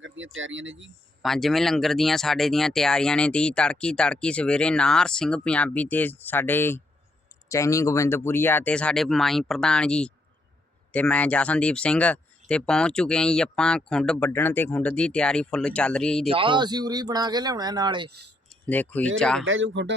ਲੰਗਰ ਦੀਆਂ ਤਿਆਰੀਆਂ ਨੇ ਜੀ? ਪੰਜਵੇਂ ਲੰਗਰ ਦੀਆਂ ਸਾਡੇ ਦੀਆਂ ਤਿਆਰੀਆਂ ਨੇ ਤੀ ਤੜਕੀ ਤੜਕੀ ਸਵੇਰੇ ਨਾਰ ਸਿੰਘ ਪੰਜਾਬੀ ਤੇ ਸਾਡੇ ਚੈਨੀ ਗੋਬਿੰਦਪੁਰੀਆ ਤੇ ਸਾਡੇ ਮਾਈ ਪ੍ਰਧਾਨ ਜੀ ਤੇ ਮੈਂ ਜਸਨਦੀਪ ਸਿੰਘ ਤੇ ਪਹੁੰਚ ਚੁੱਕੇ ਹਾਂ ਜੀ ਆਪਾਂ ਖੁੰਡ ਵੱਢਣ ਤੇ ਖੁੰਡ ਦੀ ਤਿਆਰੀ ਫੁੱਲ ਚੱਲ ਰਹੀ ਹੈ ਜੀ ਚਾਹ ਦੇਖੋ ਅਸੀਂ ਉਰੀ ਬਣਾ ਕੇ ਲਿਆਉਣਾ ਨਾਲੇ। ਦੇਖੋ ਜੀ ਚਾਹ। ਵੱਡਾ ਜੂ ਖੁੰਡ?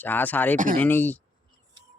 ਚਾਹ ਸਾਰੇ ਪੀਣੇ ਨੇ ਜੀ।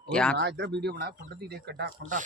ਉਹ? ਨਾ ਇੱਧਰ ਵੀਡੀਓ ਬਣਾ ਖੁੰਡ ਦੀ ਦੇਖ ਕੱਡਾ ਖੁੰਡਾ।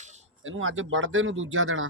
ਇਹਨੂੰ ਅੱਜ ਵੜਦੇ ਨੂੰ ਦੂਜਾ ਦੇਣਾ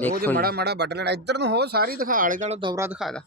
ਦੇਖੋ ਜੀ। ਮਾੜਾ ਮਾੜਾ ਵੱਢ ਲੈਣਾ ਇੱਧਰ ਨੂੰ ਹੋ ਸਾਰੀ ਦਿਖਾ ਆਲੇ ਦਾ ਦੌਰਾ ਦਿਖਾ ਦਾ।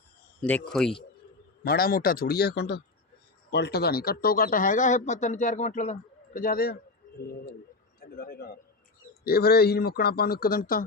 ਦੇਖੋ ਜੀ। ਮਾੜਾ ਮੋਟਾ ਥੋੜੀ ਹੈ ਖੁੰਡ। ਪਲਟਦਾ ਨਹੀਂ ਘੱਟੋ ਘੱਟ ਹੈਗਾ ਇਹ ਪ- ਤਿੰਨ ਚਾਰ ਕੁਇੰਟਲ ਦਾ ਤੇ ਜ਼ਿਆਦੇ ਆ? ਇਹ ਫਿਰ ਇਹੀ ਨਹੀਂ ਮੁੱਕਣਾ ਆਪਾਂ ਨੂੰ ਇੱਕ ਦਿਨ ਤਾਂ।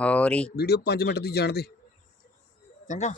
ਹੋਰ ਹੀ ਵੀਡੀਓ 5 ਮਿੰਟ ਦੀ ਜਾਣ ਦੇ ਚੰਗਾ?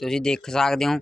ਤੁਸੀਂ ਦੇਖ ਸਕਦੇ ਹੋ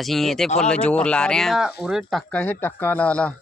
ਅਸੀਂ ਇਹ ਤੇ ਫੁੱਲ ਜ਼ੋਰ ਲਾ ਰਹੇ ਹਾਂ। ਉਰੇ ਟੱਕਾ ਇਹ ਟੱਕਾ ਲਾ ਲਾ।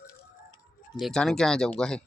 ਦੇਖੋ। ਜਾਣੀ ਕਿ ਐ ਜਾਊਗਾ ਇਹ।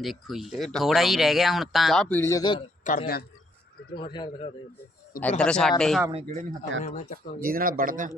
ਦੇਖੋ ਜੀ ਥੋੜਾ ਹੀ ਰਹਿ ਗਿਆ ਹੁਣ ਤਾਂ। ਚਾਹ ਪੀ ਲਈਏ ਤੇ ਕਰਦੇ ਆ। ਇੱਧਰ ਸਾਡੇ- ਆਪਣੇ ਕਿਹੜੇ ਨਹੀਂ ਹਥਿਆਰ। ਜਿਹਦੇ ਨਾਲ ਵੜਦੇ ਆ।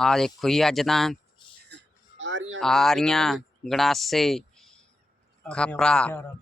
ਆ ਦੇਖੋ ਜੀ ਅੱਜ ਤਾਂ ਆਰੀਆਂ ਗੜਾਸੇ ਖਪਰਾ।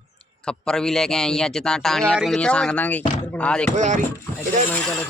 ਖੱਪਰ ਵੀ ਲੈ ਕੇ ਆਏ ਜੀ ਅੱਜ ਤਾਂ ਟਾਣੀਆਂ ਟੂਣੀਆਂ? ਸੰਗ ਦਾਂਗੇ। ਆ ਦੇਖੋ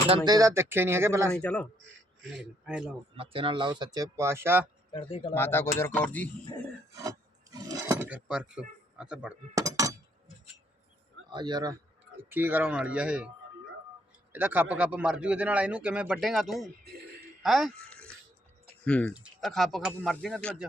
ਦੰਦੇ ਦਾ। ਦੇਖੇ ਨਹੀਂ ਹੈਗੇ ਪਹਿਲਾਂ ਚਲੋ। ਐ ਲਾਓ। ਮੱਥੇ ਨਾਲ ਲਾਓ ਸੱਚੇ ਕਲਾ ਮਾਤਾ ਗੁਜਰ ਕੌਰ ਜੀ। ਫਿਰ ਪਰਖਿਓ ਆ ਤਾਂ ਵੜ ਆ ਯਾਰ ਕੀ ਕਰਾਉਣ ਵਾਲੀ ਆ ਇਹ? ਇਹਦਾ ਖੱਪ ਖੱਪ ਮਰ ਜੂ ਇਹਦੇ ਨਾਲ ਇਹਨੂੰ ਕਿਵੇਂ ਵੱਢੇਗਾ ਤੂੰ? ਹੈ? ਹੂੰ। ਤਾਂ ਖੱਪ ਖੱਪ ਮਰ ਜਾਏਗਾ ਤੂੰ ਅੱਜ।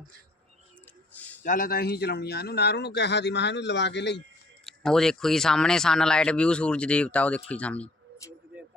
ਚੱਲ ਤਾਂ ਇਹੀ ਚਲਾਉਣੀ ਆ। ਇਹਨੂੰ ਨਾਰੂ ਨੂੰ ਕਿਹਾ ਦੀ ਮੈਂ ਇਹਨੂੰ ਲਵਾ ਕੇ ਲਈ। ਉਹ ਦੇਖੋ ਜੀ ਸਾਹਮਣੇ ਸਨਲਾਈਟ ਵਿਊ ਸੂਰਜ ਦੇਵਤਾ ਉਹ ਦੇਖੋ ਜੀ ਸਾਹਮਣੇ।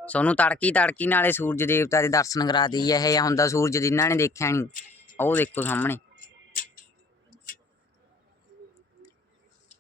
ਸੋਨੂੰ ਤੜਕੀ ਤੜਕੀ ਨਾਲੇ ਸੂਰਜ ਦੇਵਤਾ ਦੇ ਦਰਸ਼ਨ ਕਰਾ ਦਈ ਇਹ ਹੁੰਦਾ ਸੂਰਜ ਜਿਨ੍ਹਾਂ ਨੇ ਦੇਖਿਆ ਨਹੀਂ ਉਹ ਦੇਖੋ ਸਾਹਮਣੇ ਚਾਹ ਪੀ ਚਾਹ ਚਾਹ ਹੋਰ ਪੀ ਲਓ ਚਾਹ ਚਾਰੋਂ ਕਾਇਮ ਹੋ ਲੋ ਹਾਂ ਜਿਹੜਾ ਤੁਹਾਰੇ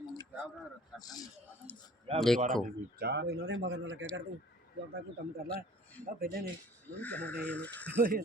ਮੰਮੀ ਚਾਹ ਬਣਾ ਰੱਖਾ ਦੇਖੋ ਕੋਈ ਨਾ ਦੇ ਮਗਰ ਨਾ ਲੱਗਿਆ ਕਰ ਤੂੰ ਤੂੰ ਆਪਦਾ ਕੋਈ ਕੰਮ ਕਰ ਲੈ ਆ ਪਹਿਲੇ ਨੇ ਉਹਨੂੰ ਕਹਾਂਗੇ ਇਹਨੂੰ ਇਹ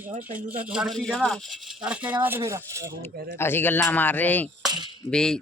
ਕਹਿੰਦਾ ਤੈਨੂੰ ਤਾਂ ਦੋ ਤੜਕੀ ਕਹਿੰਦਾ ਤੜਕੇ ਕਹਿੰਦਾ ਤੇ ਫਿਰ ਹੁਣ ਕਹਿ ਰਿਹਾ ਅਸੀਂ ਗੱਲਾਂ ਮਾਰ ਰਹੇ ਵੀ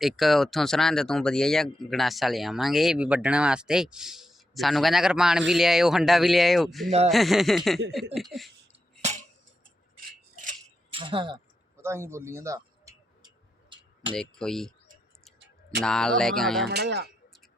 ਇੱਕ ਉੱਥੋਂ ਸਰਹੰਦ ਤੋਂ ਵਧੀਆ ਜਿਹਾ ਗਣਾਸਾ ਲੈ ਆਵਾਂਗੇ ਵੀ ਵੱਢਣ ਵਾਸਤੇ ਸਾਨੂੰ ਕਹਿੰਦਾ ਕਿਰਪਾਨ ਵੀ ਲਿਆਇਓ ਹੰਡਾ ਵੀ ਲਿਆਇਓ। ਪਤਾ ਹੀ ਬੋਲੀ ਜਾਂਦਾ। ਦੇਖੋ ਜੀ ਨਾਲ ਲੈ ਕੇ ਆਏ ਆ। ਮਾੜਾ ਜਿਹਾ।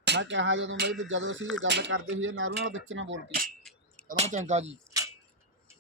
ਮੈਂ ਕਿਹਾ ਜਦੋਂ ਮੈਂ ਜਦੋਂ ਅਸੀਂ ਇਹ ਗੱਲ ਕਰਦੇ ਹੋਈਏ ਨਾਰੂ ਨਾਲ ਵਿੱਚ ਨਾ ਬੋਲਤੀ ਕਹਿੰਦਾ ਚੰਗਾ ਜੀ।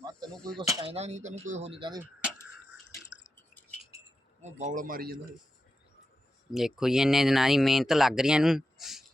ਮੈਂ ਤੈਨੂੰ ਕੋਈ ਕੁਛ ਕਹਿੰਦਾ ਨਹੀਂ ਤੈਨੂੰ ਕੋਈ ਹੋ ਨਹੀਂ ਕਹਿੰਦੇ। ਉਹ ਬੌਲ ਮਾਰੀ ਜਾਂਦਾ ਦੇਖੋ ਜੀ ਇੰਨੇ ਦਿਨਾਂ ਦੀ ਮਿਹਨਤ ਲੱਗ ਰਹੀ ਇਹਨੂੰ।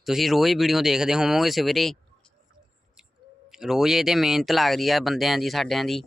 ਤੁਸੀਂ ਰੋਜ਼ ਵੀਡੀਓ ਦੇਖਦੇ ਹੋਵੋਗੇ ਸਵੇਰੇ। ਰੋਜ਼ ਇਹ ਤੇ ਮਿਹਨਤ ਲੱਗਦੀ ਆ ਬੰਦਿਆਂ ਦੀ, ਸਾਡਿਆਂ ਦੀ।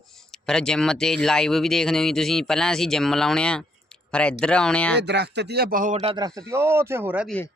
ਫਿਰ ਜਿਮ ਤੇ ਲਾਈਵ ਵੀ ਦੇਖਦੇ ਹੋ ਜੀ ਤੁਸੀਂ, ਪਹਿਲਾਂ ਅਸੀਂ ਜਿਮ ਲਾਉਣੇ ਆ, ਫਿਰ ਇੱਧਰ ਆਉਣੇ ਆ। ਇਹ ਦਰਖਤ ਤੀ ਇਹ ਬਹੁਤ ਵੱਡਾ ਦਰਖਤ ਤੀ ਉਹ ਉੱਥੇ ਹੋ ਰਿਹਾ ਦੀ ਇਹ।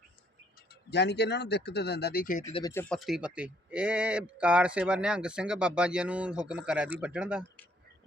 ਯਾਨੀ ਕਿ ਇਹਨਾਂ ਨੂੰ ਦਿੱਕਤ ਦਿੰਦਾ ਦੀ ਖੇਤ ਦੇ ਵਿੱਚ ਪੱਤੀ ਪੱਤੀ। ਇਹ ਕਾਰ ਸੇਵਾ ਨਿਹੰਗ ਸਿੰਘ ਬਾਬਾ ਜੀ ਨੂੰ ਹੁਕਮ ਕਰਿਆ ਦੀ ਵੱਢਣ ਦਾ।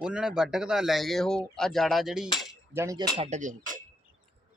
ਉਹਨਾਂ ਨੇ ਵੱਢ ਕੇ ਤਾਂ ਲੈ ਗਏ ਉਹ ਆ ਜਾੜਾ ਜਿਹੜੀ, ਯਾਨੀ ਕਿ ਛੱਡ ਗਏ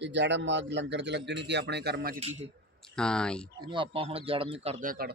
ਇਹ ਜਾੜਾ ਮਾ ਲੰਗਰ ਚ ਲੱਗਣੀ ਸੀ ਆਪਣੇ ਕਰਮਾਂ ਚ ਤੀ ਇਹ। ਹਾਂ ਜੀ। ਇਹਨੂੰ ਆਪਾਂ ਹੁਣ ਜੜ ਨੂੰ ਕਰਦੇ ਆ ਕੱਢ।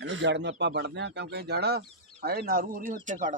ਇਹਨੂੰ ਜੜ ਨੂੰ ਆਪਾਂ ਵੜਦੇ ਆ ਕਿਉਂਕਿ ਜੜ ਹਾਏ ਨਾਰੂ ਹੋਰੀ ਉੱਤੇ ਖੜ।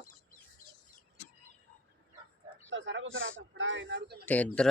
ਤੇ ਇੱਧਰ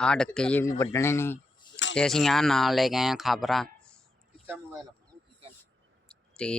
ਆ ਡੱਕੇ ਜੇ ਵੀ ਵੱਢਣੇ ਨੇ। ਤੇ ਅਸੀਂ ਆ ਨਾਲ ਲੈ ਕੇ ਆਏ ਆ ਖਬਰਾਂ। ਤੇ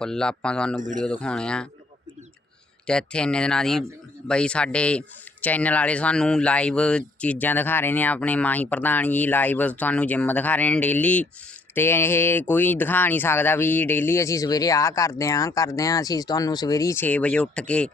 ਫੁੱਲ ਆਪਾਂ ਤੁਹਾਨੂੰ ਵੀਡੀਓ ਦਿਖਾਉਣੇ ਆ। ਤੇ ਇੱਥੇ ਇੰਨੇ ਦਿਨਾਂ ਦੀ ਬਈ ਸਾਡੇ ਚੈਨਲ ਵਾਲੇ ਤੁਹਾਨੂੰ ਲਾਈਵ ਚੀਜ਼ਾਂ ਦਿਖਾ ਰਹੇ ਨੇ, ਆਪਣੇ ਮਾਹੀ ਪ੍ਰਧਾਨ ਜੀ ਲਾਈਵ ਤੁਹਾਨੂੰ ਜਿੰਮ ਦਿਖਾ ਰਹੇ ਨੇ ਡੇਲੀ ਤੇ ਇਹ ਕੋਈ ਦਿਖਾ ਨਹੀਂ ਸਕਦਾ ਵੀ ਡੇਲੀ ਅਸੀਂ ਸਵੇਰੇ ਆਹ ਕਰਦੇ ਆਂ ਕਰਦੇ ਆਂ, ਅਸੀਂ ਤੁਹਾਨੂੰ ਸਵੇਰੇ 6 ਵਜੇ ਉੱਠ ਕੇ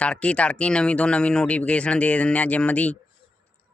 ਤੜਕੀ ਤੜਕੀ ਨਵੀਂ ਤੋਂ ਨਵੀਂ ਨੋਟੀਫਿਕੇਸ਼ਨ ਦੇ ਦਿੰਦੇ ਆ ਜਿੰਮ ਦੀ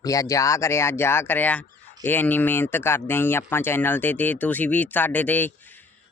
ਵੀ ਅੱਜ ਆਹ ਕਰਿਆ, ਅੱਜ ਆਹ ਕਰਿਆ। ਇਹ ਇੰਨੀ ਮਿਹਨਤ ਕਰਦੇ ਆਂ ਜੀ ਆਪਾਂ ਚੈਨਲ ਤੇ ਤੇ ਤੁਸੀਂ ਵੀ ਸਾਡੇ ਤੇ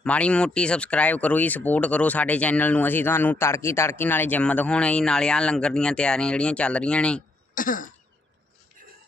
ਮਾੜੀ ਮੋਟੀ ਸਬਸਕ੍ਰਾਈਬ ਕਰੋ ਜੀ ਸਪੋਰਟ ਕਰੋ ਸਾਡੇ ਚੈਨਲ ਨੂੰ। ਅਸੀਂ ਤੁਹਾਨੂੰ ਤੜਕੀ ਤੜਕੀ ਨਾਲੇ ਜਿਮ ਦਿਖਾਉਣੇ ਜੀ ਨਾਲੇ ਆ ਲੰਗਰ ਦੀਆਂ ਤਿਆਰੀਆਂ ਜਿਹੜੀਆਂ ਚੱਲ ਰਹੀਆਂ ਨੇ।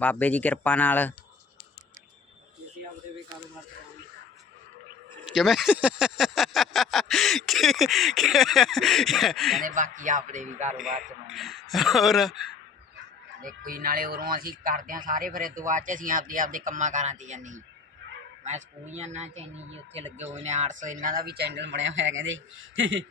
ਬਾਬੇ ਦੀ ਕਿਰਪਾ ਨਾਲ। ਕਿਵੇਂ? ਕਹਿੰਦੇ ਬਾਕੀ ਆਪਦੇ ਵੀ ਕਾਰੋਬਾਰ ਚਲਾਉਣੇ ਹੋਰ? ਦੇਖੋ ਜੀ ਨਾਲੇ ਉਰੋਂ ਅਸੀਂ ਕਰਦੇ ਆ ਸਾਰੇ ਫਿਰ ਇਹ ਤੋਂ ਬਾਅਦ ਚ ਅਸੀਂ ਆਪਦੇ ਆਪਦੇ ਕੰਮਾਂ ਕਾਰਾਂ ਤੇ ਜਾਂਦੇ ਜੀ। ਮੈਂ ਸਕੂਲ ਜਾਂਦਾ ਚੈਨੀ ਜੀ ਉੱਥੇ ਲੱਗੇ ਹੋਏ ਨੇ ਆਰਟਸ ਇਹਨਾਂ ਦਾ ਵੀ ਚੈਨਲ ਬਣਿਆ ਹੋਇਆ ਕਹਿੰਦੇ।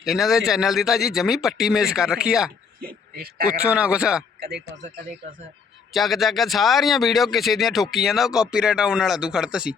ਇਹਨਾਂ ਦੇ ਚੈਨਲ ਦੀ ਤਾਂ ਜੀ ਜਮੀ ਪੱਟੀ ਮੇਜ਼ ਕਰ ਰੱਖੀ ਆ। ਪੁੱਛੋ ਨਾ ਕੁਛ। ਕਦੇ ਕੁਛ ਕਦੇ ਕੁਛ। ਚੱਕ ਚੱਕ ਸਾਰੀਆਂ ਵੀਡੀਓ ਕਿਸੇ ਦੀਆਂ ਠੋਕੀ ਜਾਂਦਾ ਉਹ ਕਾਪੀਰਾਈਟ ਆਉਣ ਵਾਲਾ ਤੂੰ ਖੜਤ ਸੀ।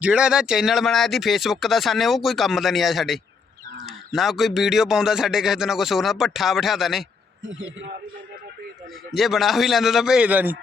ਜਿਹੜਾ ਇਹਦਾ ਚੈਨਲ ਬਣਾਇਆ ਸੀ ਫੇਸਬੁੱਕ ਦਾ ਸਾਨੇ ਉਹ ਕੋਈ ਕੰਮ ਦਾ ਨਹੀਂ ਆਇਆ ਸਾਡੇ। ਨਾ ਕੋਈ ਵੀਡੀਓ ਪਾਉਂਦਾ ਸਾਡੇ ਕਿਸੇ ਤੋਂ ਨਾ ਕੁਛ ਹੋਰ ਨਾ ਭੱਠਾ ਬਿਠਾਤਾ ਨੇ। ਜੇ ਬਣਾ ਵੀ ਲੈਂਦਾ ਤਾਂ ਭੇਜਦਾ ਨਹੀਂ।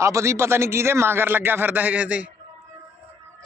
ਆਪਦੀ ਪਤਾ ਨਹੀਂ ਕਿਹਦੇ ਮਾਂਗਰ ਲੱਗਿਆ ਫਿਰਦਾ ਹੈ ਕਿਸੇ ਦੇ।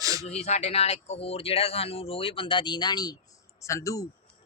ਤੇ ਤੁਸੀਂ ਸਾਡੇ ਨਾਲ ਇੱਕ ਹੋਰ ਜਿਹੜਾ ਸਾਨੂੰ ਰੋਜ਼ ਬੰਦਾ ਦੀਂਦਾ ਨਹੀਂ ਸੰਧੂ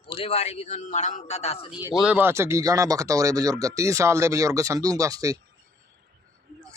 ਉਹਦੇ ਬਾਰੇ ਵੀ ਤੁਹਾਨੂੰ ਮਾੜਾ ਮੋਟਾ ਦੱਸ ਦਈਏ ਉਹਦੇ ਵਾਸਤੇ ਕੀ ਕਹਿਣਾ ਬਖਤੌਰੇ ਬਜ਼ੁਰਗ 30 ਸਾਲ ਦੇ ਬਜ਼ੁਰਗ ਸੰਧੂ ਵਾਸਤੇ।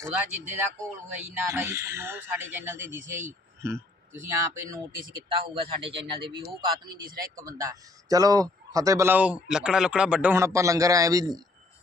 ਉਹਦਾ ਜਿੱਦੇ ਦਾ ਘੋਲ ਹੋਇਆ ਜੀ ਨਾ ਤਾਂ ਜੀ ਤੁਹਾਨੂੰ ਉਹ ਸਾਡੇ ਚੈਨਲ ਤੇ ਦਿਸਿਆ ਹੀ ਹੂੰ। ਤੁਸੀਂ ਆਪੇ ਨੋਟਿਸ ਕੀਤਾ ਹੋਊਗਾ ਸਾਡੇ ਚੈਨਲ ਤੇ ਵੀ ਉਹ ਕਾਤ ਨਹੀਂ ਦਿਸ ਰਿਹਾ ਇੱਕ ਬੰਦਾ। ਚਲੋ ਫਤਿਹ ਬੁਲਾਓ ਲੱਕੜਾ ਲੁੱਕੜਾ ਵੱਡੋ ਹੁਣ ਆਪਾਂ ਲੰਗਰ ਆਏ ਵੀ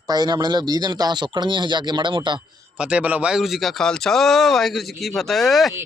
ਪਏ ਨੇ ਆਪਣੇ ਲਈ 20 ਦਿਨ ਤਾਂ ਸੁੱਕਣਗੀਆਂ ਇਹ ਜਾ ਕੇ ਮਾੜਾ ਮੋਟਾ। ਫਤਿਹ ਬੁਲਾਓ, ਵਾਹਿਗੁਰੂ ਜੀ ਕਾ ਖਾਲਸਾ, ਵਾਹਿਗੁਰੂ ਜੀ ਕੀ ਫਤਿਹ।